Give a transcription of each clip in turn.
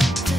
someone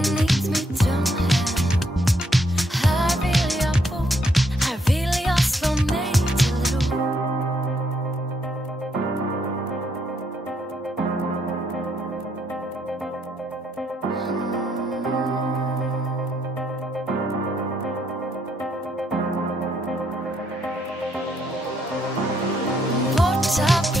stop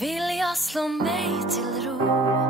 Vill jag slå mig till ro.